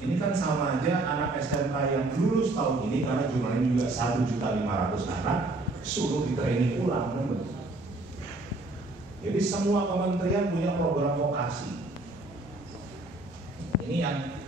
Ini kan sama aja anak SMK yang lulus tahun ini karena jumlahnya juga satu juta lima ratus anak suruh di training ulang teman. Jadi semua kementerian punya program vokasi. Ini yang